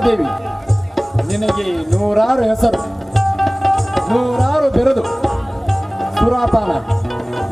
ಮಹಾದೇವಿ ನಿನಗೆ ನೂರಾರು ಹೆಸರು. ನೂರಾರು ಬೆರೆದು. ಸುರಾಪಾನ,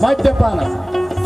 ಮದ್ಯಪಾನ,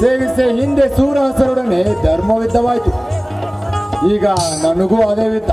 ಸೇವಿಸಿ ಹಿಂದೆ ಸೂರ ಹೆಸರೊಡನೆ ಧರ್ಮವಿದ್ದವಾಯಿತು. ಈಗ ನನಗೂ ಅದೇ ವಿದ್ದ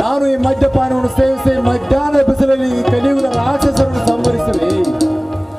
ನಾನು ಈ ಮದ್ಯಪಾನವನ್ನು ಸೇವಿಸಿ ಮಧ್ಯಾಹ್ನ ಬಿಸಿಲಲ್ಲಿ ಕಲಿಯುವುದರ ಕಲಿಯುವುದ ರಾಕ್ಷಸರನ್ನು ಸಂವರಿಸುವೆ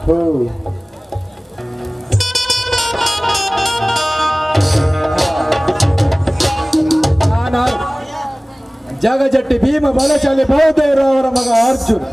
ಹೋ ಜಗಜಟ್ಟಿ ಭೀಮ ಬಲಶಾಲಿ ಬೌದ್ಧರು ಅವರ ಮಗ ಅರ್ಜುನ್.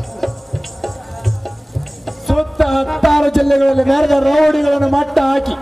ಸುತ್ತ ಹತ್ತಾರು ಜಿಲ್ಲೆಗಳಲ್ಲಿ ನಡೆದ ರೌಡಿಗಳನ್ನು ಮಟ್ಟ ಹಾಕಿ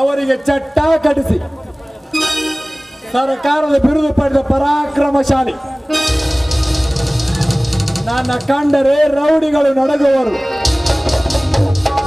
ಅವರಿಗೆ ಚಟ್ಟ ಕಟ್ಟಿಸಿ ಸರ್ಕಾರದ ಬಿರುದು ಪಡೆದ ಪರಾಕ್ರಮಶಾಲಿ. ನನ್ನ ಕಂಡರೆ ರೌಡಿಗಳು ನಡಗುವರು.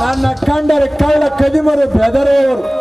ನನ್ನ ಕಂಡರೆ ಕಳ್ಳ ಕದಿಮರು ಬೆದರುವವರು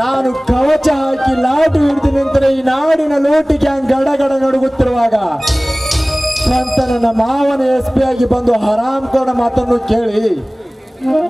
ನಾನು ಕವಚ ಹಾಕಿ ಲಾಟು ಹಿಡಿದು ನಿಂತರೆ ಈ ನಾಡಿನ ಲೋಟಿಗೆ ಹಂಗ ಗಡಗಡ ನಡುಗುತ್ತಿರುವಾಗ ಸ್ವಂತ ನನ್ನ ಮಾವನ ಎಸ್ ಪಿ ಆಗಿ ಬಂದು ಹರಾಮ್ ಕೋಣ ಮಾತನ್ನು ಕೇಳಿ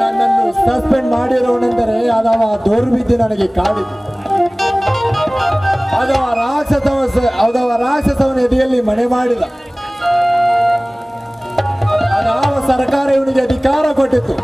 ನನ್ನನ್ನು ಸಸ್ಪೆಂಡ್ ಮಾಡಿರೋನೆಂದರೆ ಅದವ ದೋರ್ಬಿದ್ದು ನನಗೆ ಕಾಡಿತು ಅದವ ರಾಕ್ಷಸವ ಅದವ ರಾಕ್ಷಸವನ ಎದೆಯಲ್ಲಿ ಮನೆ ಮಾಡಿದ. ಅದಾವ ಸರ್ಕಾರ ಇವನಿಗೆ ಅಧಿಕಾರ ಕೊಟ್ಟಿತ್ತು.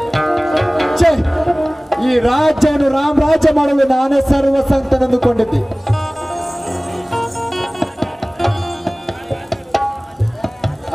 ಈ ರಾಜ್ಯವನ್ನು ರಾಮ ರಾಜ್ಯ ಮಾಡಲು ನಾನೇ ಸರ್ವಸಂತನೆಂದುಕೊಂಡಿದ್ದೆ.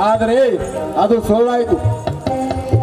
ಆದರೆ ಅದು ಸುಳ್ಳಾಯಿತು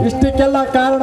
ಇಷ್ಟಕ್ಕೆಲ್ಲ ಕಾರಣ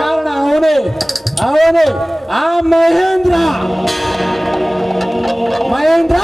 ಕಾರಣ ಅವನೇ ಅವನೇ, ಆ ಮಹೇಂದ್ರ. ಮಹೇಂದ್ರ,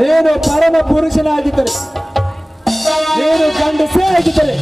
ನೀನು ಪರಮ ಪುರುಷನಾಗಿದ್ದರೆ ಗಂಡಸೇ ಆಗಿದ್ದರೆ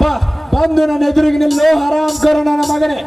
ಬಾ ಬಂದು ನನ್ನ ಎದುರಿಗೆ ನಿಲ್ಲೋ ಹರಾಮ್ ಕರು ನನ್ನ ಮಗನೇ.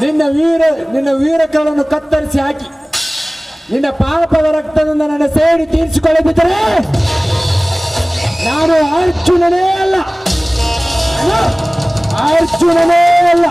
ನಿನ್ನ ವೀರ ನಿನ್ನ ವೀರಗಳನ್ನು ಕತ್ತರಿಸಿ ಹಾಕಿ ನಿನ್ನ ಪಾಪದ ರಕ್ತದಿಂದ ನನ್ನ ಸೇರಿ ತೀರಿಸಿಕೊಳ್ಳದಿದ್ದರೆ ನಾನು ಅರ್ಜುನನೇ ಅಲ್ಲ. ನಾನು ಅರ್ಜುನನೇ ಅಲ್ಲ.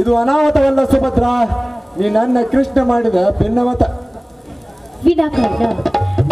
ಇದು ಅನಾಹುತವಲ್ಲ ಸುಭದ್ರ. ನೀ ನನ್ನ ಕೃಷ್ಣ ಮಾಡಿದ ಭಿನ್ನಮತ ವಿನಾಕಾರಣ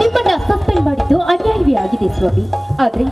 ನಿಮ್ಮನ್ನ ಸಸ್ಪೆಂಡ್ ಮಾಡಿದ್ದು ಅನ್ಯಾಯವೇ ಆಗಿದೆ ಸ್ವಾಮಿ. ಆದ್ರೆ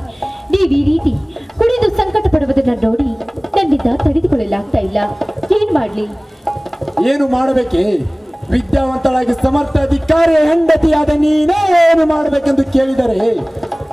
ನೀವು ಈ ರೀತಿ ಕುಡಿದು ಸಂಕಟ ಪಡುವುದನ್ನ ನೋಡಿ ನನ್ನಿಂದ ತಡೆದುಕೊಳ್ಳಲಾಗ್ತಾ ಇಲ್ಲ. ಏನ್ ಮಾಡ್ಲಿ? ಏನು ಮಾಡಬೇಕೆ? ವಿದ್ಯಾವಂತಳಾಗಿ ಸಮರ್ಥ ಅಧಿಕಾರಿ ಹೆಂಡತಿಯಾದ ನೀನೇ ಏನು ಮಾಡಬೇಕೆಂದು ಕೇಳಿದರೆ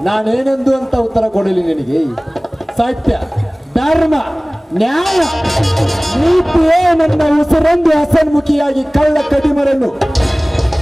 ನಾನೇನೆಂದು ಅಂತ ಉತ್ತರ ಕೊಡಲಿ ನಿನಗೆ. ಸಾಹಿತ್ಯ ಧರ್ಮ. ನ್ಯಾಯ. ನೀತಿಯೇ ನನ್ನ ಉಸಿರೊಂದು ಹಸನ್ಮುಖಿಯಾಗಿ ಕಳ್ಳ ಕಡಿಮರನ್ನು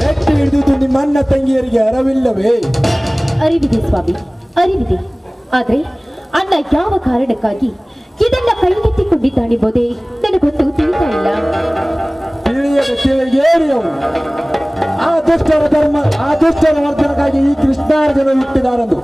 ಎತ್ತಿ ಹಿಡಿದು ನಿಮ್ಮ ಅಣ್ಣ ತಂಗಿಯರಿಗೆ ಅರವಿಲ್ಲವೇ? ಅರಿವಿದೆ ಸ್ವಾಮಿ ಅರಿವಿದೆ. ಆದ್ರೆ ಅಣ್ಣ ಯಾವ ಕಾರಣಕ್ಕಾಗಿ ಇದನ್ನ ಕೈಗೆತ್ತಿಕೊಂಡಿದ್ದಾನೆಂಬುದೇ ನನಗೊಂದು ತಿಳಿತಾ ಇಲ್ಲ. ತಿಳಿಯದ ತಿಳಿಗೇರಿ ಅವನು. ಆ ದುಷ್ಟರ ಧರ್ಮ ಆ ದುಷ್ಟರ ವರ್ಧನಕ್ಕಾಗಿ ಈ ಕೃಷ್ಣಾರ್ಜನ ಹುಟ್ಟಿದಾರೆಂದು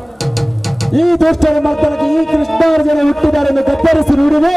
ಈ ದುಷ್ಟರ ಮಕ್ಕಳಿಗೆ ಈ ಕೃಷ್ಣಾರ್ಜನ ಹುಟ್ಟಿದಾರೆಂದು ಕತ್ತರಿಸಿ ನುಡಿದೆ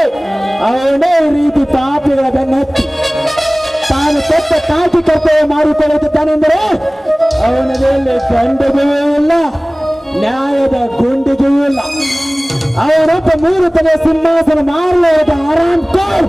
ಅವನೇ ರೀತಿ ಪಾಪಿಗಳ ಬೆನ್ನತ್ತಿ ತಾನು ಕೊಟ್ಟ ತಾಕಿ ಕರ್ತವ್ಯ ಮಾಡಿಕೊಳ್ಳುತ್ತಾನೆಂದರೆ ಮೇಲೆ ಗಂಡಗೂ ಇಲ್ಲ ನ್ಯಾಯದ ಗುಂಡಿಗೂ ಇಲ್ಲ. ಅವನೊಬ್ಬ ಮೂರು ತಲೆ ಸಿಂಹಾಸನ ಮಾರಲಾದ ಆರಾಮ್ ಕೋರ್.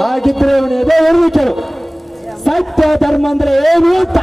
ಹಾಗಿದ್ರೆ ಅವನು ಎದೆ ಕೇಳು ಸತ್ಯ ಧರ್ಮ ಅಂದ್ರೆ ಏನು ಅಂತ?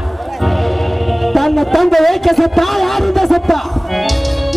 ತನ್ನ ತಂದೆ ಏಕೆ ಸತ್ತ? ಯಾರಿಂದ ಸತ್ತ?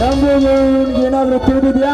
ಎಂಬುದು ಏನಾದರೂ ತಿಳಿದಿದ್ಯಾ?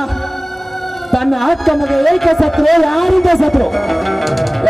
ತನ್ನ ಅಕ್ಕ ಏಕೆ ಸತ್ರು ಯಾರಿಂದ ಸತ್ರು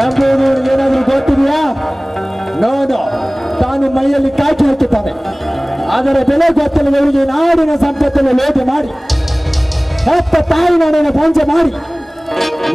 ಎಂಬುದು ಏನಾದ್ರೂ ಗೊತ್ತಿದೆಯಾ? ನೋಡು, ತಾನು ಮೈಯಲ್ಲಿ ಕಾಕಿ ಹಾಕುತ್ತಾನೆ ಅದರ ಬೆಲೆ ಗೊತ್ತಿಲ್ಲದವರಿಗೆ ನಾಡಿನ ಸಂಪತ್ತನ್ನು ಲೋಟ ಮಾಡಿ, ಹೆತ್ತ ತಾಯಿ ನಾಡಿನ ಪಂಚ ಮಾಡಿ,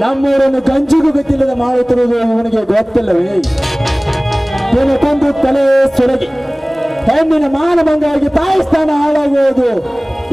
ನಮ್ಮೂರನ್ನು ಗಂಜಿಗೂ ಗೊತ್ತಿಲ್ಲದೆ ಮಾಡುತ್ತಿರುವುದು ಇವನಿಗೆ ಗೊತ್ತಿಲ್ಲವೇ? ದಿನಕ್ಕೊಂದು ತಲೆ ಸೊರಗಿ ಹೆಣ್ಣಿನ ಮಾನಭಂಗವಾಗಿ ತಾಯಿ ಸ್ಥಾನ ಹಾಳಾಗುವುದು.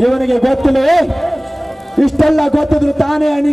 ಇವನಿಗೆ ಗೊತ್ತಿಲ್ಲವೇ ಇಷ್ಟೆಲ್ಲ ಗೊತ್ತಿದ್ರು ತಾನೇ ಅಣಿ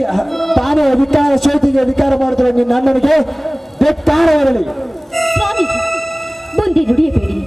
ತಾನೇ ಅಧಿಕಾರ ಶೋತಿಗೆ ಅಧಿಕಾರ ಮಾಡುತ್ತಿರುವ ನಿನ್ನ ಅಣ್ಣನಿಗೆ ಧಿಕ್ಕಾರ ಇರಲಿ ಸ್ವಾಮಿ ಮುಂದೆ ನುಡಿಯಬೇಡಿ.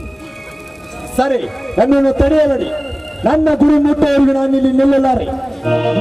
ಸರಿ ನನ್ನನ್ನು ತಡೆಯಬೇಡಿ ನನ್ನ ಗುರಿ ಮುಟ್ಟುವವರೆಗೂ ನಾನು ಇಲ್ಲಿ ನಿಲ್ಲಲಾರೆ.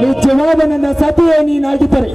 ನಿಜವಾದ ನನ್ನ ಸತಿಯೇ ನೀನಾಗಿದ್ದರೆ.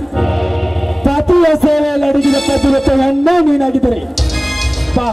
ಪತಿಯ ಸೇವೆಯಲ್ಲಿ ಅಡಗಿದ ಪತಿರತ್ತ ಹೆಣ್ಣೇ ನೀನಾಗಿದ್ದರೆ. ಬಾ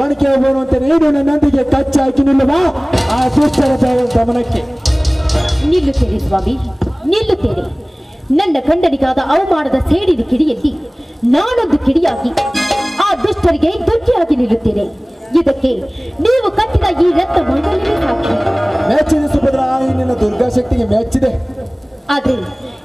ಒಣಕೆ ಅಂತ ನೀನು ನನ್ನೊಂದಿಗೆ ಕಚ್ಚಿ ಹಾಕಿ ನಿಲ್ಲುವ ಆ ದುಷ್ಟರ ಗಮನಕ್ಕೆ ನಿಲ್ಲುತ್ತೇನೆ ಸ್ವಾಮಿ ನಿಲ್ಲುತ್ತೇನೆ. ನನ್ನ ಗಂಡನಿಗಾದ ಅವಮಾನದ ಸೇಡಿದ ಕಿಡಿಯಲ್ಲಿ ನಾನೊಂದು ಕಿಡಿಯಾಗಿ ಆ ದುಷ್ಟರಿಗೆ ದುಡ್ಡಿಯಾಗಿ ನಿಲ್ಲುತ್ತೇನೆ. ಇದಕ್ಕೆ ನೀವು ಕಟ್ಟಿದ ಈ ರಕ್ತ ಮೆಚ್ಚಿದೆ ಸುಭದ್ರ ನಿನ್ನ ದುರ್ಗಾ ಶಕ್ತಿಗೆ ಮೆಚ್ಚಿದೆ. ಆದ್ರೆ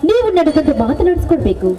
ನೀವು ನಡೆದಂತೆ ಮಾತನಾಡಿಸ್ಕೊಡ್ಬೇಕು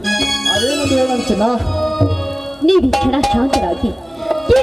ನೀವು ಈ ಕ್ಷಣ ಶಾಂತರಾಗಿ ಈ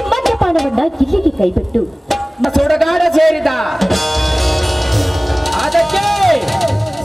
ಮದ್ಯಪಾನವನ್ನ ಇಲ್ಲಿಗೆ ಕೈಬಿಟ್ಟು. ಸುಡಗಾಡ ಸೇರಿದ. ಅದಕ್ಕೆ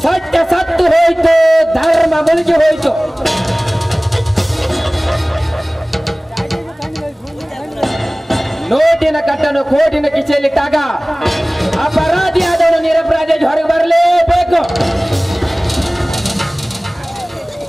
ಸಟ್ಟ ಸತ್ತು ಹೋಯ್ತು, ಧರ್ಮ ಹೋಯ್ತು. ನೋಟಿನ ಕಟ್ಟನ್ನು ಕೋಟಿನ ಕಿಸೆಯಲ್ಲಿಟ್ಟಾಗ ಅಪರಾಧಿಯಾದವನು ನಿರಪರಾಧಿಯಾಗಿ ಹೊರಗೆ ಬರಲೇಬೇಕು.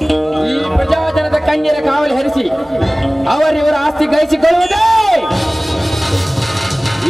ಈ ಪ್ರಜಾಜನದ ಕಣ್ಣಿನ ಕಾವಲು ಹರಿಸಿ ಅವರಿವರ ಆಸ್ತಿ ಗಳಿಸಿಕೊಳ್ಳುವುದೇ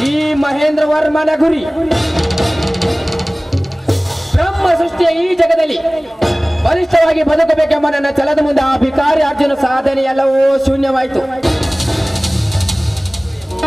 ಈ ಮಹೇಂದ್ರ ವರ್ಮನ ಗುರಿ. ಬ್ರಹ್ಮ ಸೃಷ್ಟಿಯ ಈ ಜಗದಲ್ಲಿ ಬಲಿಷ್ಠವಾಗಿ ಬದುಕಬೇಕೆಂಬ ನನ್ನ ಚಲದ ಮುಂದೆ ಆ ಭಿಕಾರಿ ಅರ್ಜುನ ಸಾಧನೆ ಎಲ್ಲವೂ ಶೂನ್ಯವಾಯಿತು.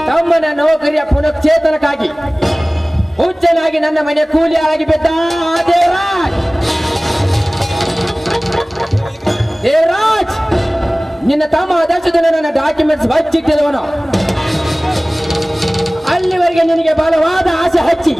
ತಮ್ಮನ ನೌಕರಿಯ ಪುನಶ್ಚೇತನಕ್ಕಾಗಿ ಹುಚ್ಚನಾಗಿ ನನ್ನ ಮನೆ ಕೂಲಿಯಾಗಿ ಬಿದ್ದ ದೇವರಾಜ್! ದೇವರಾಜ್! ನಿನ್ನ ತಮ್ಮ ಆದರ್ಶದಲ್ಲಿ ನನ್ನ ಡಾಕ್ಯುಮೆಂಟ್ಸ್ ಬಚ್ಚಿಟ್ಟಿರುವನು ಅಲ್ಲಿವರೆಗೆ ನಿನಗೆ ಬಲವಾದ ಆಸೆ ಹಚ್ಚಿ.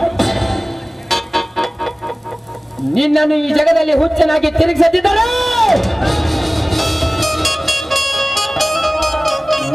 ನಿನ್ನನ್ನು ಈ ಜಗದಲ್ಲಿ ಹುಚ್ಚನಾಗಿ ತಿರುಗಿಸದಿದ್ದರೆ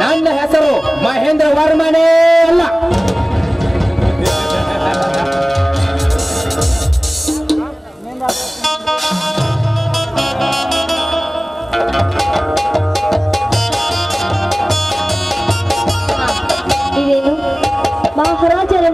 ನನ್ನ ಹೆಸರು ಮಹೇಂದ್ರ ವರ್ಮನೇ ಅಲ್ಲ.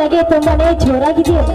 ನಗೆ ತುಂಬಾನೇ ಜೋರಾಗಿದೆಯಲ್ಲ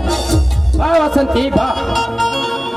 ಬಾ ವಸಂತಿ ಬಾ.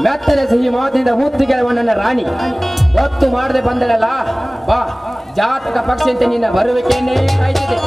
ಮೆತ್ತನೆ ಸಿಹಿ ಮಾತಿನಿಂದ ಹೂತು ಗೆಲುವ ನನ್ನ ರಾಣಿ. ಒತ್ತು ಮಾಡದೆ ಬಂದಳಲ್ಲ ಬಾ. ಜಾತಕ ಪಕ್ಷಂತೆ ನಿನ್ನ ಬರುವಿಕೆಯನ್ನೇ ಕಾಯ್ತಿದೆ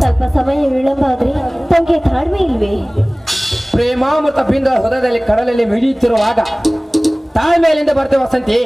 ಸ್ವಲ್ಪ ಸಮಯ ವಿಳಂಬ ಆದ್ರೆ ತಮಗೆ ತಾಳ್ಮೆ ಇಲ್ವೇ? ಪ್ರೇಮಾಮೃತ ಬಿಂದ ಹೃದಯದಲ್ಲಿ ಕಡಲಲ್ಲಿ ಮಿಡಿಯುತ್ತಿರುವಾಗ ತಾಳ್ಮೆಯಲ್ಲಿಂದ ಬರ್ತೇವೆ ವಸಂತಿ.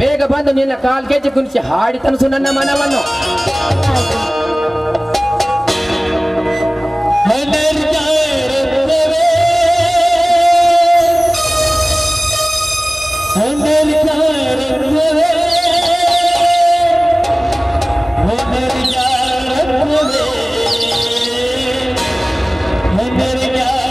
ಬೇಗ ಬಂದು ನಿನ್ನ ಕಾಲ್ ಕೆಜಿ ಕುಣಿಸಿ ಹಾಡಿ ತನಸು ನನ್ನ ಮನವನ್ನು.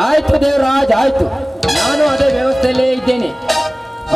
ಆಯ್ತು ದೇವರಾಜ್ ಆಯ್ತು. ನಾನು ಅದೇ ವ್ಯವಸ್ಥೆಯಲ್ಲೇ ಇದ್ದೇನೆ.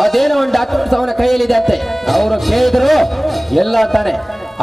ಅದೇನೋ ಒಂದು ಡಾಕ್ಯುಮೆಂಟ್ಸ್ ಅವನ ಕೈಯಲ್ಲಿದೆ ಅಂತೆ. ಅವರು ಕೇಳಿದ್ರು ಎಲ್ಲ ಅಂತಾನೆ.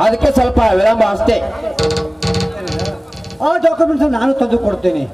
ಅದಕ್ಕೆ ಸ್ವಲ್ಪ ವಿಳಂಬ ಅಷ್ಟೇ. ಆ ಡಾಕ್ಯುಮೆಂಟ್ಸ್ ನಾನು ತಂದು ಕೊಡ್ತೇನೆ.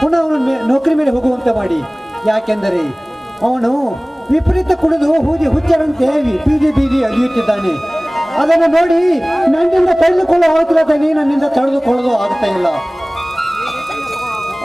ಪುನಃ ಅವನು ನೌಕರಿ ಮೇಲೆ ಹೋಗುವಂತೆ ಮಾಡಿ. ಯಾಕೆಂದರೆ ಅವನು ವಿಪರೀತ ಕುಡಿದು ಹೂದಿ ಹುಚ್ಚರಂತೆ ದೇವಿ ಬೀದಿ ಬೀದಿ ಅಲಿಯುತ್ತಿದ್ದಾನೆ ಅದನ್ನು ನೋಡಿ ನನ್ನಿಂದ ತಡೆದುಕೊಳ್ಳೋ ಆಗ್ತಿರತಾನೆ ನನ್ನಿಂದ ತಡೆದುಕೊಳ್ಳೋದು ಆಗ್ತಾ ಇಲ್ಲ.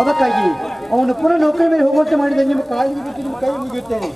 ಅದಕ್ಕಾಗಿ ಅವನು ಪುನಃ ನೌಕರಿ ಮೇಲೆ ಹೋಗುವಂತೆ ಮಾಡಿದ ನಿಮ್ಮ ಕಾಯಿ ಬಿಟ್ಟು ನಿಮ್ಮ ಕೈ ಮುಗಿಯುತ್ತೇನೆ.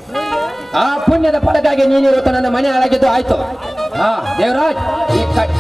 ಆ ಪುಣ್ಯದ ಫಲಕ್ಕಾಗಿ ನೀನಿರುತ್ತ ನನ್ನ ಮನೆ ಹಾಳಾಗಿದ್ದು ಆಯ್ತು. ಹಾ ದೇವರಾಜ್ ಈ ಕಟ್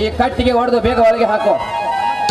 ಈ ಕಟ್ಟಿಗೆ ಹೊಡೆದು ಬೇಗ ಒಳಗೆ ಹಾಕು.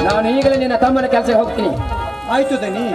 ನಾನು ಈಗಲೇ ನಿನ್ನ ತಮ್ಮನ ಕೆಲಸಕ್ಕೆ ಹೋಗ್ತೀನಿ. ಆಯ್ತು ದನಿ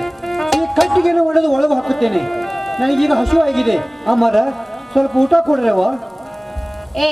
ಈ ಕಟ್ಟಿಗೆನ ಒಡೆದು ಒಳಗೆ ಹಾಕುತ್ತೇನೆ. ನನಗೀಗ ಹಸಿವಾಗಿದೆ ಅಮ್ಮರ ಸ್ವಲ್ಪ ಊಟ ಕೊಡ್ರವ ಏ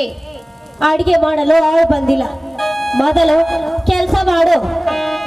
ಅಡಿಗೆ ಮಾಡಲು ಆಳು ಬಂದಿಲ್ಲ. ಮೊದಲು ಕೆಲಸ ಮಾಡು.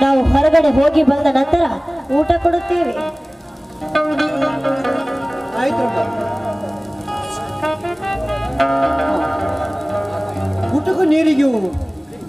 ನಾವು ಹೊರಗಡೆ ಹೋಗಿ ಬಂದ ನಂತರ ಊಟ ಕೊಡುತ್ತೇವೆ. ಊಟಕ್ಕೂ ನೀರಿಗೂ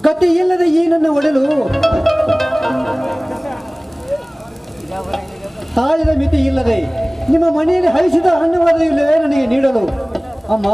ಗತಿ ಇಲ್ಲದ ಏನನ್ನು ನನ್ನ ಒಡಲು? ತಾಳಿದ ಮಿತಿ ಇಲ್ಲದೆ ನಿಮ್ಮ ಮನೆಯಲ್ಲಿ ಹರಿಸಿದ ಹಣ್ಣುವಾದ ಇಲ್ಲವೇ ನನಗೆ ನೀಡಲು. ಅಮ್ಮ,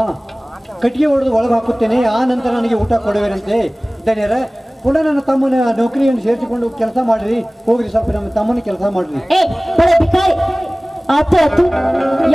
ಕಟ್ಟಿಗೆ ಹೊಡೆದು ಒಳಗೆ ಹಾಕುತ್ತೇನೆ. ಆ ನಂತರ ನನಗೆ ಊಟ ಕೊಡುವೆನಂತೆ. ಧನ್ಯರ ಕೂಡ ನನ್ನ ತಮ್ಮನ ನೌಕರಿಯನ್ನು ಸೇರಿಸಿಕೊಂಡು ಕೆಲಸ ಮಾಡ್ರಿ. ಹೋಗ್ರಿ ಸ್ವಲ್ಪ, ನಮ್ಮ ತಮ್ಮನ ಕೆಲಸ ಮಾಡ್ರಿ.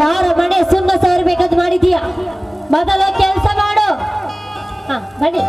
ಯಾರ ಮನೆ ಸುಣ್ಣ ಸೇರ್ಬೇಕಂತ ಮಾಡಿದೀಯ ಮೊದಲ ಕೆಲಸ ಮಾಡು. ಹಾ, ಬನ್ನಿ.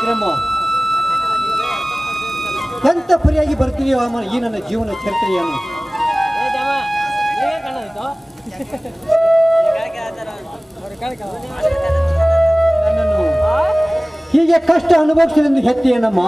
ಶ್ರಮ ಎಂತ ಪರಿಯಾಗಿ ಬರ್ತೀವಿ ಅಮ್ಮ? ಈ ನನ್ನ ಜೀವನ ಚರಿತ್ರೆಯನ್ನು ನನ್ನನ್ನು ಹೀಗೆ ಕಷ್ಟ ಅನುಭವಿಸಿದ ಏನಮ್ಮ?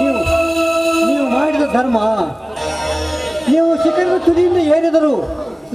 ನೀವು ನೀವು ಮಾಡಿದ ಧರ್ಮ. ನೀವು ಶಿಖರದ ತುದಿಯಿಂದ ಏರಿದರು.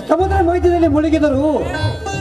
ಸಮುದ್ರ ಮೈದಾನದಲ್ಲಿ ಮುಳುಗಿದರು.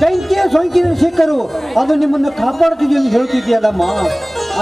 ಬೆಂಕಿಯ ಸೋಂಕಿನ ಸಿಕ್ಕರು ಅದು ನಿಮ್ಮನ್ನು ಕಾಪಾಡುತ್ತಿದೆ ಎಂದು ಹೇಳುತ್ತಿದೆಯಲ್ಲಮ್ಮ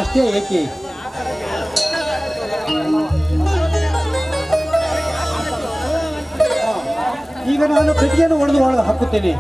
ಅಷ್ಟೇ ಏಕೆ? ಈಗ ನಾನು ಕಟ್ಟಿಗೆಯನ್ನು ಒಡೆದು ಒಳಗೆ ಹಾಕುತ್ತೇನೆ.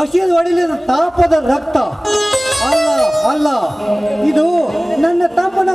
ಹಸಿರು ಹೊಡಿಲಿದ ತಾಪದ ರಕ್ತ. ಅಲ್ಲ ಅಲ್ಲ. ಇದು ನನ್ನ ತಾಪನ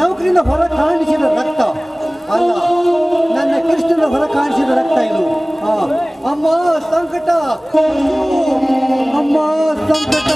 ನೌಕರಿಯಿಂದ ಹೊರ ಕಾಣಿಸಿದ ರಕ್ತ. ಅಲ್ಲ, ನನ್ನ ಕೃಷ್ಣನ ಹೊರ ಕಾಣಿಸಿದ ರಕ್ತ ಇದು. ಅಮ್ಮ, ಸಂಕಟ. ಅಮ್ಮ, ಸಂಕಟ.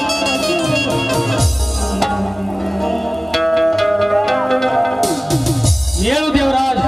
ಹೇಳು ದೇವರಾಜ್.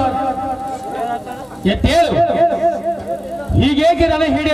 ಎತ್ತೇಳು. ಹೀಗೇಕೆ ನನಗೆ ನಿನ್ನ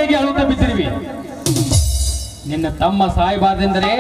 ತಮ್ಮ ಸಾಯಬಾರ್ದೆಂದರೆ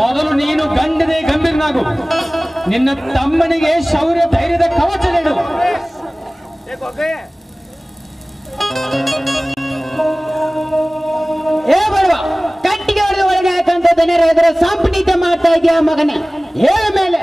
ಮೊದಲು ನೀನು ಗಂಡದೆ ಗಂಭೀರನಾಗು. ನಿನ್ನ ತಮ್ಮನಿಗೆ ಶೌರ್ಯ, ಧೈರ್ಯದ ಕವಚ ನೀಡು. ಏ ಕಟ್ಟಿಗೆ ಹೊಡೆದು ಒಳಗೆ ಹಾಕಂತ ದನರ ಇದರ ಸಂಪನೀತ ಮಾಡ್ತಾ ಇದೆಯಾ ಮಗನೇ? ಹೇಳ ಮೇಲೆ.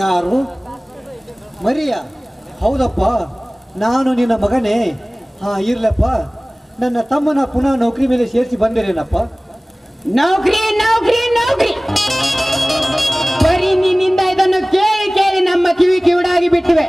ಯಾರು? ಮರಿಯ ಹೌದಪ್ಪ ನಾನು ನಿನ್ನ ಮಗನೇ. ಹಾ ಇರ್ಲಪ್ಪ. ನನ್ನ ತಮ್ಮನ ಪುನಃ ನೌಕರಿ ಮೇಲೆ ಸೇರಿಸಿ ಬಂದಿರೇನಪ್ಪ? ನೌಕರಿ ನೌಕರಿ ನೌಕರಿ. ಬರೀ ನಿನ್ನಿಂದ ಇದನ್ನು ಕೇಳಿ ಕೇಳಿ ನಮ್ಮ ಕಿವಿ ಕಿವಿಡಾಗಿ ಬಿಟ್ಟಿವೆ.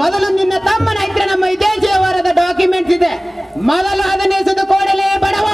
ಮೊದಲು ನಿನ್ನ ತಮ್ಮನ ಹತ್ರ ನಮ್ಮ ಇದೇ ವ್ಯವಹಾರದ ಡಾಕ್ಯುಮೆಂಟ್ಸ್ ಇದೆ. ಮೊದಲು ಅದನ್ನ ಎಸೆದು ಕೊಡಲೇ ಬಡವ.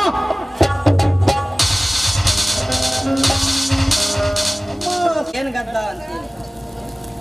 ಏನು ಗದ್ದ ಅಂತೀನಿ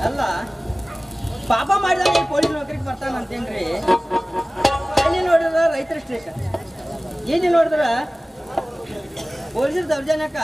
ಅಲ್ಲ, ಪಾಪ ಮಾಡಿದ ಪೊಲೀಸ್ ನೌಕರಿಗೆ ಬರ್ತಾನ ಅಂತೇನ್ರಿ? ಅಲ್ಲಿ ನೋಡಿದ್ರ ರೈತರ ಸ್ಟ್ರೈಕ್ ಇಲ್ಲಿ ನೋಡಿದ್ರ ಪೊಲೀಸರ ದೌರ್ಜನ್ಯಕ್ಕ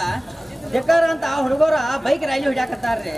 ಬೇಕಾರ ಅಂತ ಆ ಹುಡುಗರ ಬೈಕ್ ರ್ಯಾಲಿ ಹೊಡ್ಯಾಕತ್ತಾರ್ರಿ.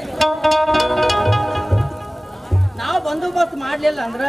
ನಾವು ಬಂದೋಬಸ್ತ್ ಮಾಡ್ಲಿಲ್ಲ ಅಂದ್ರ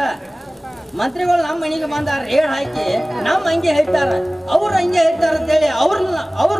ಮಂತ್ರಿಗಳು ನಮ್ಮ ಮನೆಗೆ ಬಂದಾರ, ರೇಡ್ ಹಾಕಿ, ನಮ್ಮ ಹಂಗೆ ಹೇಳ್ತಾರ ಅವ್ರು ಹಂಗೆ ಹೇಳ್ತಾರ ಅಂತೇಳಿ ಅವ್ರ ಅವ್ರ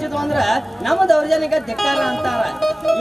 ಹೆಚ್ಚಿದ್ವು ಅಂದ್ರೆ ನಮ್ಮ ದೌರ್ಜನ್ಯಕ್ಕೆ ಧಿಕ್ಕಾರ ಅಂತಾರ.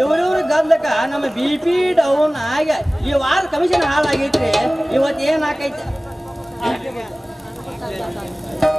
ಇವ್ರಿವ್ರ ಗಂದಕ ನಮ್ಮ ಬಿ ಪಿ ಡೌನ್ ಆಗ ಈ ವಾರ ಕಮಿಷನ್ ಹಾಳಾಗೈತ್ರಿ. ಇವತ್ತು ಏನ್ ಹಾಕೈತಿ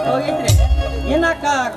ಹೋಗೈತ್ರಿ. ಇನ್ನ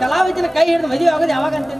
ಕಲಾವಿದನ ಕೈ ಹಿಡಿದು ಮದುವೆ ಆಗೋದು ಯಾವಾಗ ಅಂತ?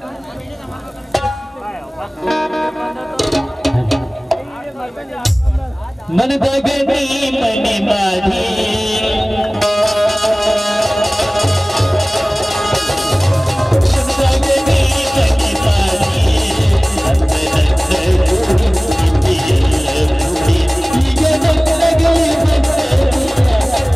ಮನದಗದಿ ಮನೆ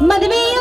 ಮದುವೆಯ.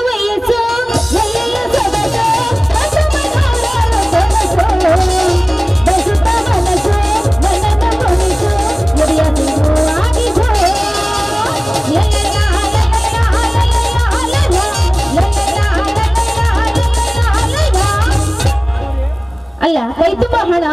ಅಲ್ಲ ಕೈ ಹಣ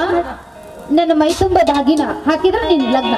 ನನ್ನ ಮೈ ತುಂಬ ದಾಗಿನ ಹಾಕಿದ್ರೆ ನಿನ್ ಲಗ್ನ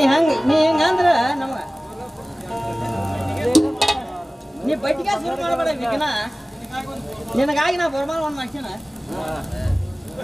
ನೀ ಹಂಗ ನೀ ಹಿಂಗಂದ್ರ ನಮ್ಗ ನೀ ಬಟ್ಟಿಗೆ ಶುರು ಮಾಡಬೇಡ ವಿಘ್ನ. ನಿನಗಾಗಿ ನಾ ಬರ್ಮಾನ ಒಂದು ಮಾಡ್ತೀನ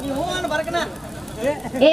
ನೀ ಹೂ ಅನ್ ಬರ್ಕನ. ಏ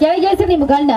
ಕೆಳಗೆ ನಿಮ್ ಗಂಡ.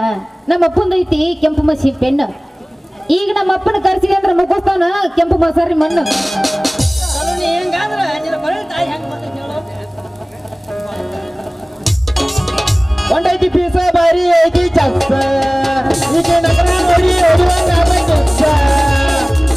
ನಮ್ಮ ಅಪ್ಪಂದೈತಿ ಕೆಂಪು ಮಸಿ ಪೆಣ್ಣು ಈಗ ನಮ್ಮ ಅಪ್ಪನ ಕರ್ಸಿ ಅಂದ್ರೆ ಮುಗಿಸ್ತಾನ ಕೆಂಪು ಮಸಾರಿ ಮಣ್ಣು. ನೀ ಹಿಂಗಂದ್ರ ನಿನ್ನ ಬರೀ ತಾಯಿ ಹೆಂಗ್ ಒಂದೈತಿ ಪೀಸ ಬಾರಿ ಐತಿ ಚಸ್ಸ ಈಗ ನಗರ ನೋಡಿ ಹೋಗುವ ನಾಮ ಚಸ್ಸ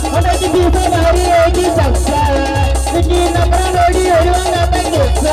ಒಂದೈತಿ ಪೀಸ ಬಾರಿ ಐತಿ ಚಸ್ಸ ಈಗ ನಗರ ನೋಡಿ ಹೋಗುವ ನಾಮ ಚಸ್ಸ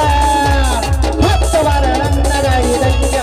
ಹತ್ತು ವಾರ ನನ್ನ ಗಾಡಿ ದಂಡಿಗೆ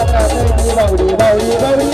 ಬಾವುಡಿ ಬಾವುಡಿ ಬಾವುಡಿ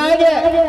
ನಿನಗಾಗೆ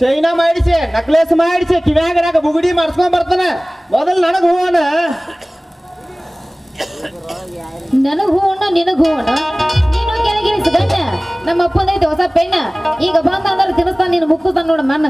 ಚೈನಾ ಮಾಡಿಸಿ ನಕ್ಲೇಸ್ ಮಾಡಿಸಿ ಕಿವ್ಯಾಗರಾಗ ಬುಗುಡಿ ಮಾಡಿಸ್ಕೊಂಡ್ ಬರ್ತಾನ. ಮೊದಲು ನನಗ್ ಹೂವನ. ನನಗ್ ಹೂವಣ್ಣ ನಿನಗ ನಿನಗ್ ಹೂ ಅಣ್ಣ ನೀನು ಕೆಳಗಿಳಿಸ ಗಣ್ಯ ನಮ್ಮ ಅಪ್ಪಂದೈತೆ ಹೊಸ ಪೆಣ್ಣ ಈಗ ಬಂದ ಅಂದ್ರೆ ತಿನ್ನಿಸ್ತಾನ ನೀನು ಮುಕ್ಕಿಸ್ತಾನ ನೋಡ ಮಣ್ಣ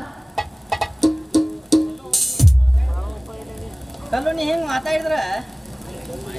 ಕಲ್ಲು ನೀ ಹೆಂಗ್ ಮಾತಾಡಿದ್ರ?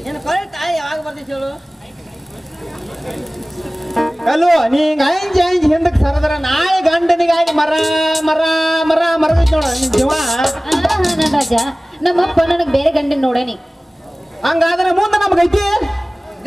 ನಿನ್ನ ಕೊಳೆ ತಾಯಿ ಯಾವಾಗ ಬರ್ತೈತಿ ಹೇಳು? ಅಲ್ಲೋ ನೀ ಹಿಂಗ ಅಂಜಿ ಹಿಂದಕ್ಕೆ ಹಿಂದಕ್ ಸರದ್ರ ನಾಳೆ ಗಂಡನಿಗಾಗಿ ಮರ ಮರ ಮರ ಮರದೈತಿ ನೋಡ ನಿನ್ ಜೀವ. ಆ ನಮ್ಮ ಅಪ್ಪ ನಮ್ಮಪ್ಪ ನನಗ್ ಬೇರೆ ಗಂಡಿನ ನೋಡೇನಿ ಹಂಗಾದ್ರೆ ಮುಂದೆ ನಮಗೈತಿ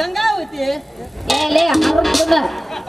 ಗಂಗಾವತಿ ಏಲೇ ಹರ್ದ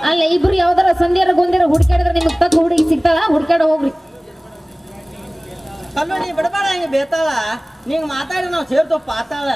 ಅಲ್ಲ ಇಬ್ರು ಯಾವ್ದಾರ ಸಂಧ್ಯಾರ ಗೊಂದಿರ ಹುಡ್ಕಾಡಿದ್ರೆ ನಿಮ್ಗೆ ತಕ್ಕ ಹುಡುಗಿ ಸಿಗ್ತಾಳ? ಹುಡ್ಕಾಡ ಹೋಗ್ರಿ. ಕಲ್ಲು ನೀ ಬಿಡಬೇಡ ಹಿಂಗ ಬೇತಾಳ. ನಿಂಗ್ ಮಾತಾಡಿ ನಾವು ಸೇರ್ತೋ ಪಾತಾಳ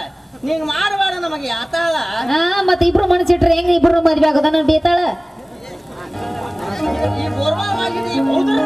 ನಿಂಗ್ ಮಾಡಬೇಡ ನಮಗೆ ಯಾತಾಳ ಹಾ ಮತ್ತೆ ಇಬ್ರು ಮನಸ್ಸಿಟ್ರೆ ಹೆಂಗ ಇಬ್ರು ಮದ್ವೆ ಆಗೋದ ನನ್ ಬೇತಾಳ. ಈ ಬೋರ್ವಾಲ್ ಈ ಬೌದ್ಧರ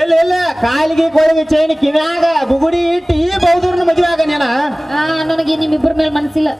ಇಲ್ಲ ಇಲ್ಲ ಕಾಲಿಗೆ ಕೋಳಿಗೆ ಚೈನ್ ಕಿವ್ಯಾಗ ಬುಗುಡಿ ಇಟ್ಟು ಈ ಬೌದ್ರನ ಮದುವೆ ಆಗ ನೀನ? ಆ ನನಗೆ ನಿಮ್ಮಿಬ್ಬರ ಮೇಲೆ ಮನಸ್ಸಿಲ್ಲ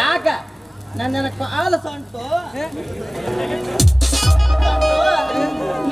ಯಾಕ? ನನ್ನ ಕಾಲ ಸೊಂಟು.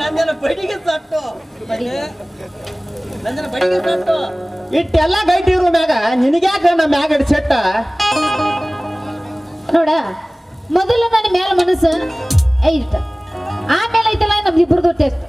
ನನ್ನ ಬಡಿಗೆ ಸೊಟ್ಟು ನನ್ನ ಬಡಿಗೆ ಸೊಟ್ಟು ಇಟ್ಟೆಲ್ಲ ಗೈಟ್ ಇರೋ ಮ್ಯಾಗ. ನಿನಗ್ಯಾಕ ನಮ್ಮ ಮ್ಯಾಗ ಸೆಟ್ಟ ನೋಡ ಮೊದಲು ನನ್ನ ಮೇಲೆ ಮನಸ್ಸು ಐತ ಆಮೇಲೆ ಐತಲ್ಲ ನಮ್ದು ಇಬ್ಬರದು ಟೆಸ್ಟ್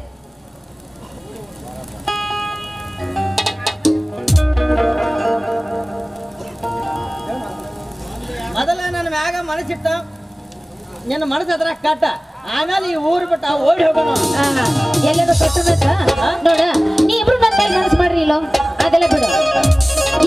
ಮೊದಲ ನನ್ನ ಮ್ಯಾಗ ಮನಸ್ಸಿಟ್ಟ. ನಿನ್ನ ಮನಸ್ಸು ಅದ್ರ ಕಟ್ಟ. ಆಮೇಲೆ ಈ ಊರು ಬಿಟ್ಟ ಓಡಿ ಹೋಗೋಣ. ಕಟ್ಟಬೇಕ ನೋಡ ನೀ ಇಬ್ರು ನನ್ನ ಮೇಲೆ ಮನಸ್ಸು ಮಾಡ್ರಿ ಇಲ್ಲೋ? ಅದೆಲ್ಲ ಬಿಡು.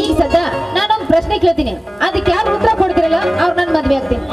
ಈಗ ಸದ್ದ ನಾನೊಂದು ಪ್ರಶ್ನೆ ಕೇಳ್ತೀನಿ. ಅದಕ್ಕೆ ಯಾರು ಉತ್ತರ ಕೊಡ್ತಿರಲ್ಲ ಅವ್ರು ನನ್ನ ಮದ್ವೆ ಆಗ್ತೀನಿ.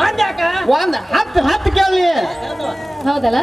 ಒಂದ್ ಹತ್ತು ಹತ್ತು ಕೇಳಿ ಹೌದಲ್ಲ?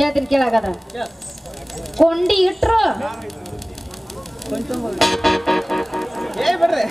ಹೇಳ್ತೀನಿ ಕೇಳಾಗದ. ಕೊಂಡಿ ಇಟ್ರು. ಏ ಬರ್ರಿ.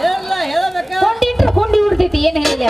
ಹೇಳಲ್ಲ ಹೇಳಬೇಕ? ಕೊಂಡಿ ಇಟ್ರು ಕೊಂಡಿ ಉಡ್ತೈತಿ ಏನ್ ಹೇಳಿಲ್ಲ.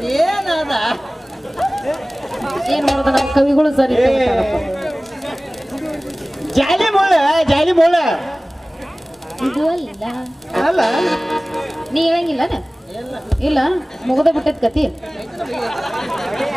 ಅದೇನದ ಏನ್ ಮಾಡೋದ ನಮ್ಮ ಕವಿಗಳು ಸರಿ ಜಾಲಿ ಮೋಳ ಜಾಲಿ ಮೋಳ. ಇದು ಅಲ್ಲ. ಅಲ್ಲ. ನೀ ಹೇಳಂಗಿಲ್ಲ ಇಲ್ಲ ಮುಗದ ಬಿಟ್ಟೈತ್ ಕತಿ.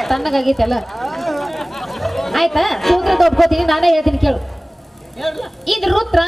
ತಣ್ಣಗಾಗೈತಲ್ಲ. ಆಯ್ತಾ? ಸೂತ್ರ ಒಪ್ಕೋತೀನಿ ನಾನೇ ಹೇಳ್ತೀನಿ ಕೇಳು. ಇದ್ ರುತ್ರ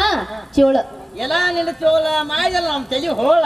ಚೋಳ. ಎಲ್ಲ ನಿನ್ನ ಚೋಳ ಮಾಡಿದಲ್ಲ ನಮ್ಮ ತಲೆ ಹೋಳ.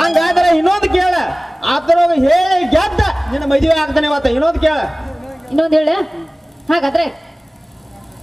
ಹಂಗಾದ್ರೆ ಇನ್ನೊಂದು ಕೇಳ. ಆತರೋಗ ಹೇಳಿ ಗೆದ್ದ. ನಿನ್ನ ಮದುವೆ ಆಗ್ತಾನೆ ಇವತ್ತ. ಇನ್ನೊಂದು ಕೇಳ. ಇನ್ನೊಂದು ಹೇಳ. ಹಾಗಾದ್ರೆ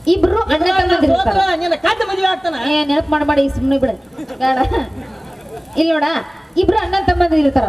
ಇಬ್ರು ಅಣ್ಣ ತಮ್ಮಂದಿರ್ತಾರ ಸೋತ್ರ ನಿನ್ನ ಕದ್ದ ಮದುವೆ ಆಗ್ತಾನ? ಏ ನೆನಪು ಮಾಡಿ ಮಾಡಿ ಸುಮ್ಮನೆ ಬಿಡ. ಬೇಡ. ಇಲ್ಲಿ ನೋಡ ಇಬ್ರು ಅಣ್ಣ ತಮ್ಮಂದಿರ್ ಇರ್ತಾರ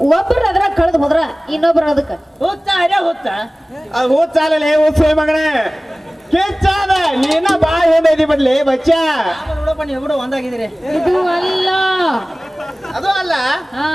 ಒಬ್ರು ಅದ್ರಾಗ ಕಳೆದು ಹೋದ್ರ ಇನ್ನೊಬ್ರು ಅದಕ್ಕ. ಹುಚ್ಚ ಅರೇ ಹುಚ್ಚ. ಅದು ಮಗನೇ. ಕಿಚ್ಚಾದ ನೀನ ಬಾ ಏನಿದಿ ಬಿಡ್ಲಿ ಬಚ್ಚ. ನೋಡಪ್ಪ ನೀವು ಇಬ್ರು ಒಂದಾಗಿದ್ದೀರಿ. ಇದು ಅಲ್ಲ. ಅದು ಅಲ್ಲ. ಹಾ.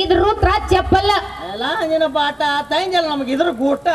ಇದು ರುದ್ರ ಚಪ್ಪಲ್ಲ. ಎಲ್ಲ ನಿನ್ನ ಪಾಠ ತಂಜಲ್ಲ ನಮಗೆ ಇದ್ರ ಗೂಟ.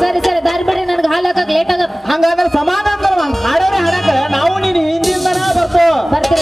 ಸರಿ ಸರಿ ದಾರಿ ಬಿಡಿ ನನಗೆ ಹಾಲು ಹಾಕಕ್ ಲೇಟ್ ಆಗತ್ ಹಂಗಾದ್ರೆ ಸಮಾಧಾನ ಹಾಡೋರೆ ಹಾಡಕ ನಾವು ನೀನು ಹಿಂದಿಂದನ ಬರ್ತು ಬರ್ತೀರಿ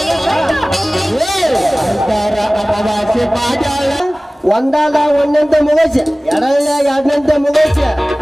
ಒಂದಾದ ಒಂದಂತೆ ಮುಗಸ ಎರಡನೇದಾಗ ಎರಡನಂತೆ ಮುಗಸ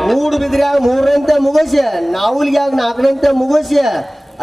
ಮೂರು ಬಿದ್ರ್ಯಾಗ ಮೂರನಂತೆ ಮುಗಸ ನಾವುಲ್ಗ್ಯಾಗ ನಾಲ್ಕನಂತೆ ಮುಗಸ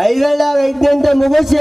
ಐದಳ್ಳಾಗ ಐದನಂತೆ ಮುಗಸ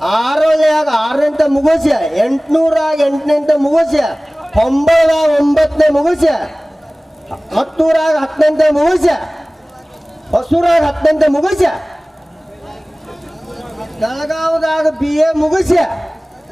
ಆರಳ್ಯಾಗ ಆರನಂತೆ ಮುಗಿಸ್ಯ ಎಂಟ್ನೂರಾಗ ಎಂಟನಂತೆ ಮುಗಿಸ್ಯ ಒಂಬತ್ತ ಒಂಬತ್ತನೇ ಮುಗಿಸ್ಯ, ಹತ್ತೂರಾಗ ಹತ್ತನಂತೆ ಮುಗಿಸ್ಯ, ಹೊಸೂರಾಗ ಹತ್ತನಂತೆ ಮುಗಿಸ್ಯ. ಬೆಳಗಾವದಾಗ ಬಿ ಎ ಮುಗಿಸ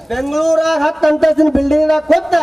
ಬೆಂಗಳೂರಾಗ ಹತ್ತು ಅಂತಸ್ತಿನ ಬಿಲ್ಡಿಂಗ್ದಾಗ ಕೊತ್ತ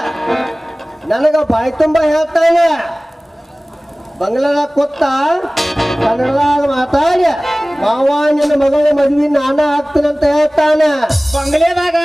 ನನಗ ಬಾಯಿ ತುಂಬ ಹೇಳ್ತಾನೆ. ಬಂಗ್ಲಾದಾಗ ಕೊತ್ತ ಕನ್ನಡದಾಗ ಮಾತಾಡ್ಯ, ಮಾವ ಮಗಳ ಮದ್ವಿ ನಾನ ಆಗ್ತೀನಂತ ಹೇಳ್ತಾನ. ಬಂಗ್ಲೆದಾಗ?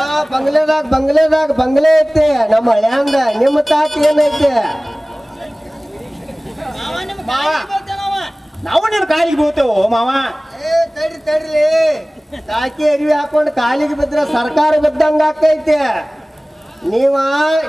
ಆ ಬಂಗ್ಲೆದಾಗ ಬಂಗ್ಲೆದಾಗ ಬಂಗ್ಲೆ ಐತೆ. ನಮ್ಮ ಹಳ್ಯಾಂಗ ನಿಮ್ಮ ತಾತ ಏನೈತೆ. ನಾವು ನಿನ್ನ ಕಾಲಿಗೆ ಬೀಳ್ತೇವೋ ಮಾವ? ಏ ತಡ್ರಿ ತಡ್ರಿ. ತಾಕಿ ಅರಿವಿ ಹಾಕೊಂಡು ಕಾಲಿಗೆ ಬಿದ್ರೆ ಸರ್ಕಾರ ಬಿದ್ದಂಗ ಆಕೈತೆ. ನೀವ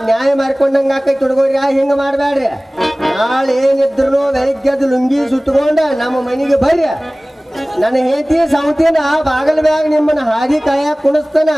ನ್ಯಾಯ ಮಾಡ್ಕೊಂಡಂಗ ಆಕೈತಿ ಹುಡುಗರಿ ಹಿಂಗ ಮಾಡ್ಬೇಡ್ರಿ ನಾಳೆ ಏನಿದ್ರು ಬೆಳಿಗ್ಗೆ ಲುಂಗಿ ಸುತ್ತಕೊಂಡ ನಮ್ಮ ಮನೆಗೆ ಬರ್ರಿ. ನನ್ನ ಹೆಂಡತಿ ಸೌತಿನ ಬಾಗಲ ಬ್ಯಾಗ್ ನಿಮ್ಮನ್ನ ಹಾದಿ ಕಾಯಕ್ ಕುಣಿಸ್ತಾನ.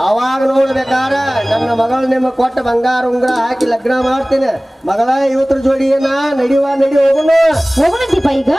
ಅವಾಗ ನೋಡ್ಬೇಕಾರ ನನ್ನ ಮಗಳು ನಿಮ್ಮ ಕೊಟ್ಟ ಬಂಗಾರ ಉಂಗ್ರ ಹಾಕಿ ಲಗ್ನ ಮಾಡ್ತೇನೆ. ಮಗಳ ಇವತ್ತರ ಜೋಡಿ ನಾ ನಡಿವ ನಡಿ ಹೋಗುನು. ಹೋಗೋಣಂತಿಪ್ಪ ಈಗ.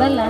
ಬಲ್ಲ.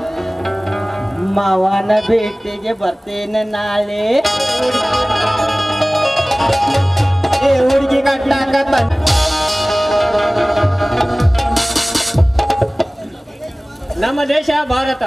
ಮಾವನ ಭೇಟಿಗೆ ಬರ್ತೇನೆ ನಾಳೆ. ಹುಡುಗಿ ಕಟ್ಟಾಕ ನಮ್ಮ ದೇಶ ಭಾರತ.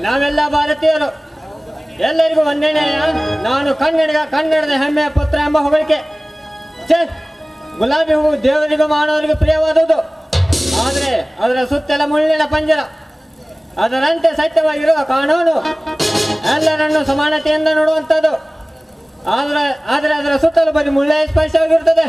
ನಾವೆಲ್ಲ ಭಾರತೀಯರು. ಎಲ್ಲರಿಗೂ ಒಂದೇ ನಾನು ಕನ್ನಡಿಗ, ಕನ್ನಡದ ಹೆಮ್ಮೆಯ ಪುತ್ರ ಎಂಬ ಹೊಗಳಿಕೆ. ಗುಲಾಬಿ ಹೂವು ದೇವರಿಗೂ ಮಾನವರಿಗೂ ಪ್ರಿಯವಾದುದು ಆದರೆ ಅದರ ಸುತ್ತೆಲ್ಲ ಮುಳ್ಳಿನ ಪಂಜರ. ಅದರಂತೆ ಸತ್ಯವಾಗಿರುವ ಕಾನೂನು ಎಲ್ಲರನ್ನು ಸಮಾನತೆಯಿಂದ ನೋಡುವಂಥದ್ದು. ಆದರೆ ಆದರೆ ಅದರ ಸುತ್ತಲೂ ಬರೀ ಮುಳ್ಳೆ ಸ್ಪರ್ಶವಾಗಿರ್ತದೆ.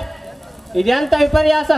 ಇದೆಂತ ವಿಪರ್ಯಾಸ?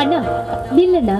ಅಣ್ಣ ನಿಲ್ಲಣ್ಣ?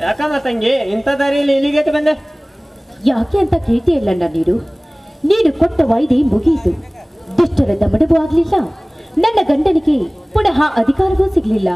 ಯಾಕಮ್ಮ ತಂಗಿ ಇಂಥ ದಾರಿಯಲ್ಲಿ ಇಲ್ಲಿಗೆ ಬಂದೆ? ಯಾಕೆ ಅಂತ ಕೇಳ್ತಿಯಲ್ಲಣ್ಣ ನೀನು. ನೀನು ಕೊಟ್ಟ ವೈದಿ ಮುಗಿಯಿತು. ದುಷ್ಟರ ದಮಡವೂ ಆಗ್ಲಿಲ್ಲ. ನನ್ನ ಗಂಡನಿಗೆ ಪುನಃ ಅಧಿಕಾರವೂ ಸಿಗ್ಲಿಲ್ಲ.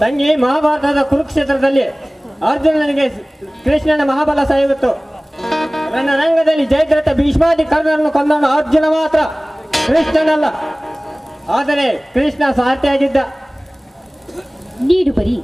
ತಂಗಿ ಮಹಾಭಾರತದ ಕುರುಕ್ಷೇತ್ರದಲ್ಲಿ ಅರ್ಜುನನಿಗೆ ಕೃಷ್ಣನ ಮಹಾಬಲ ಸಾಯುತ್ತು ನನ್ನ ರಂಗದಲ್ಲಿ ಜಯದ್ರಥ ಭೀಷ್ಮಾದಿ ಕರ್ಣನನ್ನು ಕೊಂದವನು ಅರ್ಜುನ ಮಾತ್ರ. ಕೃಷ್ಣನಲ್ಲ. ಆದರೆ ಕೃಷ್ಣ ಸಾರ್ಥಿಯಾಗಿದ್ದ. ನೀನು ಬರೀ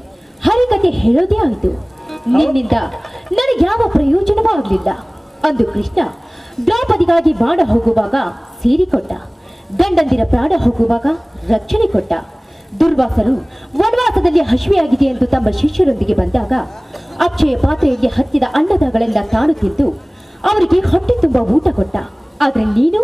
ಹರಿಕತೆ ಹೇಳೋದೇ ಆಯಿತು. ನಿನ್ನಿಂದ ನನಗೆ ಯಾವ ಪ್ರಯೋಜನವೂ ಆಗಲಿಲ್ಲ. ಅಂದು ಕೃಷ್ಣ ದ್ರೌಪದಿಗಾಗಿ ಬಾಣ ಹೋಗುವಾಗ ಸೇರಿಕೊಟ್ಟ. ಗಂಡಂದಿರ ಪ್ರಾಣ ಹೋಗುವಾಗ ರಕ್ಷಣೆ ಕೊಟ್ಟ. ದುರ್ವಾಸರು ವನವಾಸದಲ್ಲಿ ಹಸಿವೆಯಾಗಿದೆ ಎಂದು ತಮ್ಮ ಶಿಷ್ಯರೊಂದಿಗೆ ಬಂದಾಗ ಅಕ್ಷಯ ಪಾತ್ರೆಯಲ್ಲಿ ಹತ್ತಿದ ಅನ್ನದಗಳೆಲ್ಲ ತಾನು ತಿಂದು ಅವರಿಗೆ ಹೊಟ್ಟೆ ತುಂಬ ಊಟ ಕೊಟ್ಟ. ಆದ್ರೆ ನೀನು?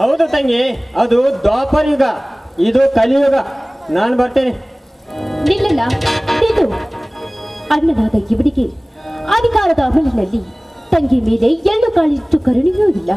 ಹೌದು ತಂಗಿ ಅದು ದ್ವಾಪರ ಯುಗ ಇದು ಕಲಿಯುಗ. ನಾನು ಬರ್ತೇನೆ. ನಿಲ್ಲಲ್ಲ ನಿಲ್ಲು. ಅಣ್ಣನಾದ ಇವನಿಗೆ ಅಧಿಕಾರದ ಅಮಲಿನಲ್ಲಿ ತಂಗಿ ಮೇಲೆ ಎಳ್ಳು ಕಾಳಿಷ್ಟು ಕರುಣೆಯೂ ಇಲ್ಲ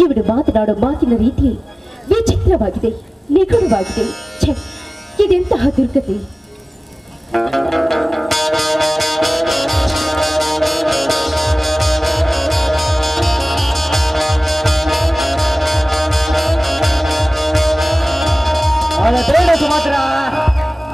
ಇವನು ಮಾತನಾಡೋ ಮಾತಿನ ರೀತಿ ವಿಚಿತ್ರವಾಗಿದೆ. ನಿಗೂಢವಾಗಿದೆ ಛೆ ಇದೆಂತಹ ದುರ್ಗತಿ? ಅಳಬೇಡ ಸುಮಾತ್ರ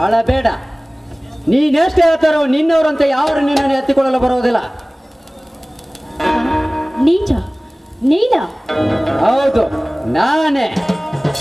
ಅಳಬೇಡ ನೀನೆಷ್ಟು ಹೇಳ್ತಾರೋ ನಿನ್ನವರಂತೆ ಯಾರು ನಿನ್ನನ್ನು ಎತ್ತಿಕೊಳ್ಳಲು ಬರೋದಿಲ್ಲ ನೀಚ ನೀನ ಹೌದು ನಾನೇ.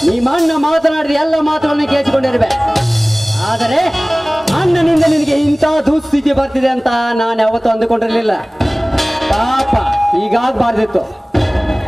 ನಿಮ್ಮ ಅಣ್ಣ ಮಾತನಾಡಿದ ಎಲ್ಲ ಮಾತುಗಳನ್ನು ಕೇಳಿಸಿಕೊಂಡಿರ್ಬೇಕು ಆದರೆ ಅಣ್ಣನಿಂದ ನಿನಗೆ ಇಂಥ ದುಸ್ಥಿತಿ ಬರ್ತಿದೆ ಅಂತ ನಾನು ಯಾವತ್ತೂ ಅಂದುಕೊಂಡಿರಲಿಲ್ಲ. ಪಾಪ ಈಗಾಗಬಾರ್ದಿತ್ತು.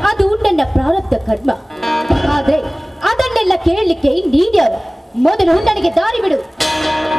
ಅದು ನನ್ನ ಪ್ರಾರಬ್ಧ ಕರ್ಮ. ಆದ್ರೆ ಅದನ್ನೆಲ್ಲ ಕೇಳಲಿಕ್ಕೆ ನೀಡ್ಯಾರ ಮೊದಲು ನನಗೆ ದಾರಿ ಬಿಡು.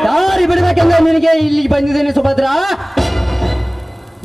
ದಾರಿ ಬಿಡಬೇಕೆಂದ್ರೆ ನಿನಗೆ ಇಲ್ಲಿಗೆ ಬಂದಿದ್ದೇನೆ ಸುಭದ್ರ.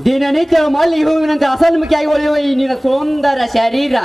ದಿನನಿತ್ಯ ಮಲ್ಲಿ ಹೂವಿನಂತೆ ಅಸನ್ಮುಖಿಯಾಗಿ ಒಳೆಯುವ ಈ ನಿನ್ನ ಸುಂದರ ಶರೀರ.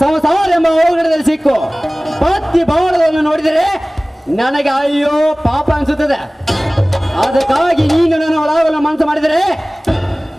ಸಂಸಾರ ಎಂಬ ಅವಘಡದಲ್ಲಿ ಸಿಕ್ಕು. ಪತ್ತಿ ಬಾಳವನ್ನು ನೋಡಿದರೆ ನನಗೆ ಅಯ್ಯೋ ಪಾಪ ಅನಿಸುತ್ತದೆ. ಅದಕ್ಕಾಗಿ ನೀನು ನನ್ನ ಒಳಗಲು ಮನಸ್ಸು ಮಾಡಿದರೆ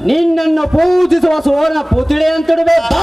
ನಿನ್ನನ್ನು ಪೂಜಿಸುವ ಸುವರ್ಣ ಪುತ್ಳಿ ಅಂತಿಡಬೇಕು!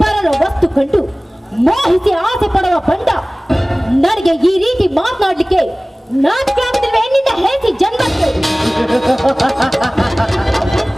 ಪರರ ವಸ್ತು ಕಂಡು ಮೋಹಿಸಿ ಆಸೆ ಪಡುವ ಬಂಡ ನನಗೆ ಈ ರೀತಿ ಮಾತನಾಡ್ಲಿಕ್ಕೆ ನಾಟಕ ಆಗುತ್ತಿಲ್ವೇ ನಿನ್ನ ಹೇಸಿ ಜನ್ಮಕ್ಕೆ?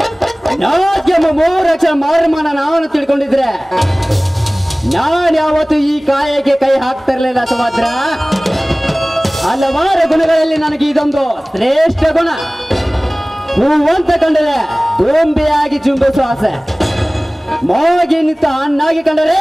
ನಾಟ್ಯಮ ಮೂರಕ್ಷರ ಮಾರಮಾನ ನಾನು ತಿಳ್ಕೊಂಡಿದ್ರೆ. ನಾನು ಯಾವತ್ತು ಈ ಕಾಯಕ್ಕೆ ಕೈ ಹಾಕ್ತಿರ್ಲಿಲ್ಲ, ಸುಭದ್ರ. ಹಲವಾರು ಗುಣಗಳಲ್ಲಿ ನನಗೆ ಇದೊಂದು ಶ್ರೇಷ್ಠ ಗುಣ. ಹೂವಂತ ಕಂಡರೆ ದೊಂಬೆಯಾಗಿ ಚುಂಬಿಸುವ ಆಸೆ. ಮೋಗಿ ನಿಂತ ಹಣ್ಣಾಗಿ ಕಂಡರೆ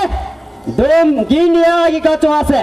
ದೋಮ್ ಗಿಣಿಯಾಗಿ ಕಾಚುವ ಆಸೆ.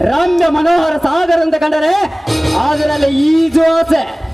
ರಮ್ಯ ಮನೋಹರ ಸಾಗರ ಅಂತ ಕಂಡರೆ ಅದರಲ್ಲಿ ಈಜು ಆಸೆ.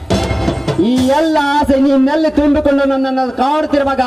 ಈ ಎಲ್ಲ ಆಸೆ ನಿನ್ನೆಲ್ಲಿ ತುಂಬಿಕೊಂಡು ನನ್ನನ್ನು ಕಾಡುತ್ತಿರುವಾಗ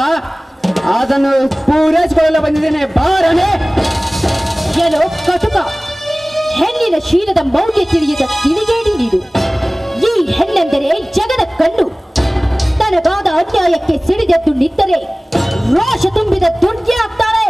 ಅದನ್ನು ಪೂರೈಸಿಕೊಳ್ಳಲು ಬಂದಿದ್ದೇನೆ. ಬಾರನೆ! ಏನೋ ಕಟುಕ! ಹೆಣ್ಣಿನ ಶೀಲದ ಮೌಲ್ಯ ತಿಳಿಯದ ತಿಳಿಗೇಡಿ ನೀಡು. ಈ ಹೆಣ್ಣೆಂದರೆ ಜಗದ ಕಣ್ಣು. ತನಗಾದ ಅನ್ಯಾಯಕ್ಕೆ ಸಿಡಿದೆದ್ದು ನಿಂತರೆ ರೋಷ ತುಂಬಿದ ದುರ್ಗೆ ಆಗ್ತಾಳೆ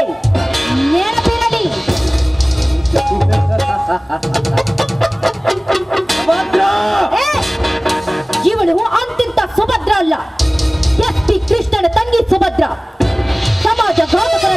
ನೆನಪಿರಲಿ.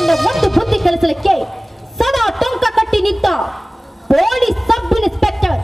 ಘಾತಕರನ್ನ ಒಂದು ಬುದ್ಧಿ ಕೆಲಸಕ್ಕೆ ಸದಾ ಟೊಂಕ ಕಟ್ಟಿ ನಿಂತ ಪೊಲೀಸ್ ಸಬ್ ಇನ್ಸ್ಪೆಕ್ಟರ್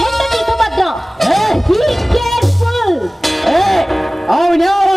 ಹೆಂಡತಿ ಸುಭದ್ರ! ಅವನು ಯಾವ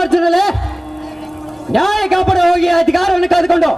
ಹೋಗಿ ಅಧಿಕಾರವನ್ನು ಕಾದುಕೊಂಡು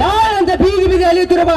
ನಾನಂತ ಬೀದಿ ಬೀದಿ ಅಲಿಯುತ್ತಿರುವ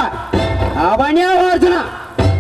ಅವನ್ಯಾವ ಅರ್ಜುನ?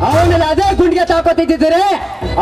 ಅವನಲ್ಲಿ ಅದೇ ಗುಂಡಿಗೆ ತಾಕೋತಿದ್ದರೆ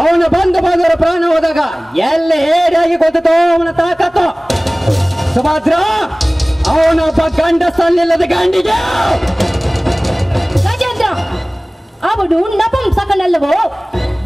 ಅವನು ಬಂದು ಬಾಂಧವರ ಪ್ರಾಣ ಹೋದಾಗ ಎಲ್ಲ ಹೇಡಿಯಾಗಿ ಗೊತ್ತಿತೋ ಅವನ ತಾಕತ್ತು? ಸುಭದ್ರ! ಅವನೊಬ್ಬ ಗಂಡಸಲ್ಲಿಲ್ಲದ ಗಂಡಿಗೆ! ಗಜೇಂದ್ರ ಅವನು ನಪುಂಸಕನಲ್ಲವೋ?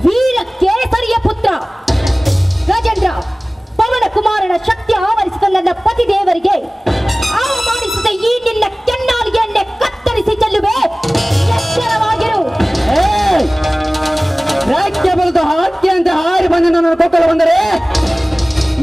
ವೀರ ಕೇಸರಿಯ ಪುತ್ರ. ಗಜೇಂದ್ರ ಪವನ ಕುಮಾರನ ಶಕ್ತಿ ಆವರಿಸಿದ ನನ್ನ ಪತಿ ದೇವರಿಗೆ ಅವಮಾನಿಸಿದ ಈ ನಿನ್ನ ಕೆನ್ನಾಲಿಗೆಯನ್ನೇ ಕತ್ತರಿಸಿ ಚೆಲ್ಲುವೆ. ಎಚ್ಚರವಾಗಿರು. ರಾಜ್ಯ ಬಲಿದು ಹಾಕಿ ಅಂತ ಹಾರಿ ಬಂದ ನನ್ನ ಕೊಕ್ಕಲು ಬಂದರೆ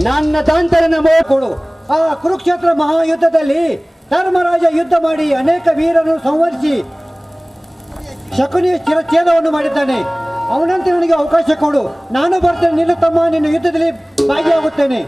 ನನ್ನ ತಾಂತರನ ಮೋ ಕೊಡು. ಆ ಕುರುಕ್ಷೇತ್ರ ಮಹಾಯುದ್ಧದಲ್ಲಿ ಧರ್ಮರಾಜ ಯುದ್ಧ ಮಾಡಿ ಅನೇಕ ವೀರರನ್ನು ಸಂವರಿಸಿ ಶಕುನಿಯ ಚಿರಚ್ಛೇದವನ್ನು ಮಾಡಿದ್ದಾನೆ. ಅವನಂತೆ ನನಗೆ ಅವಕಾಶ ಕೊಡು. ನಾನು ಬರ್ತೇನೆ. ನಿನ್ನ ತಮ್ಮ ನಿನ್ನ ಯುದ್ಧದಲ್ಲಿ ಭಾಗಿಯಾಗುತ್ತೇನೆ.